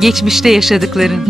Geçmişte yaşadıkların.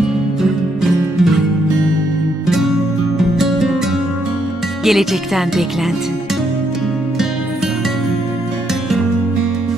Gelecekten beklentin.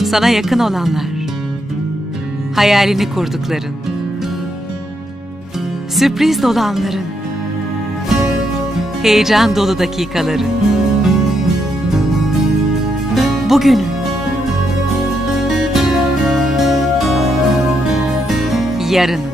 Sana yakın olanlar. Hayalini kurdukların. Sürpriz dolu anların. Heyecan dolu dakikaları. Bugünün. Yarının.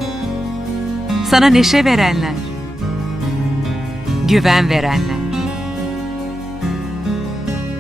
Sana neşe verenler. Güven verenler.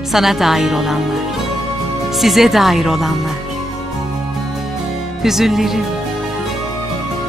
Sana dair olanlar. Size dair olanlar. Hüzünlerin.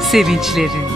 Sevinçlerin.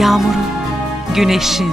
Yağmurun. Güneşin.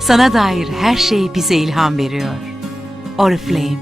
Sana dair her şey bize ilham veriyor. Oriflame.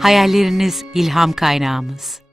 Hayalleriniz ilham kaynağımız.